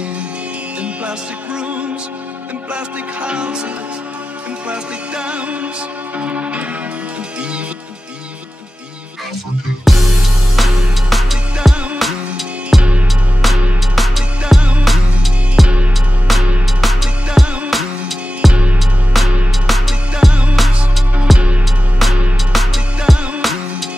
in plastic rooms, in plastic houses, in plastic downs.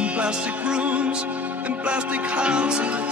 In plastic rooms, in plastic houses,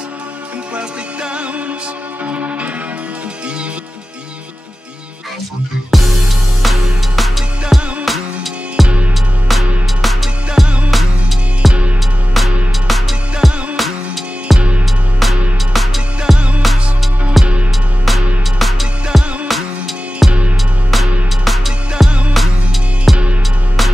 in plastic towns, And even, even, even Africa.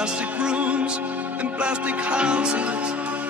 Plastic rooms, in plastic houses,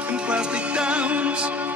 in plastic downs.